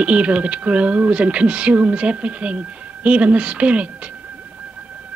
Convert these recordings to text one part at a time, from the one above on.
The evil which grows and consumes everything, even the spirit.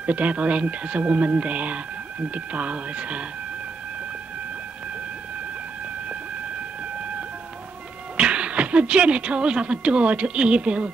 The devil enters a woman there and devours her. The genitals are the door to evil.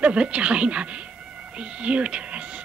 The vagina, the uterus,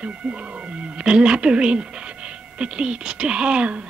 the womb, the labyrinth that leads to hell.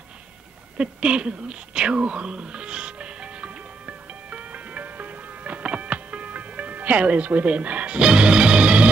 The devil's tools. Hell is within us.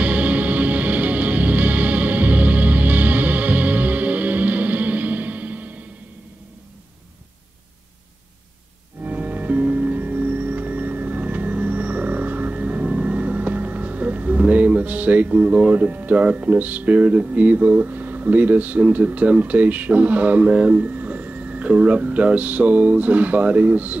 Darkness, spirit of evil, lead us into temptation. Amen. Corrupt our souls and bodies.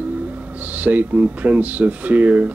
Satan, prince of fear,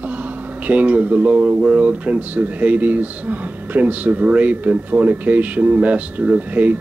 king of the lower world, prince of Hades, prince of rape and fornication, master of hate,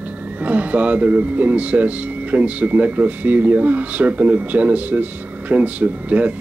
father of incest, prince of necrophilia, serpent of Genesis, prince of death,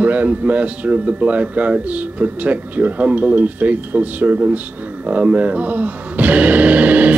Grand Master of the Black Arts, protect your humble and faithful servants. Amen. Almighty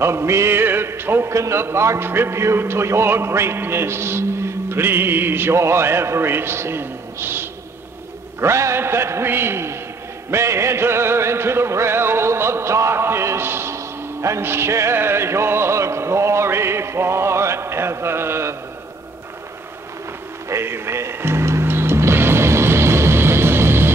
a mere token of our tribute to your greatness, please your every sense. Grant that we may enter into the realm of darkness and share your glory forever. Amen.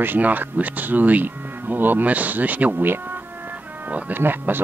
Ers nach gusui o mes ne we o ne pas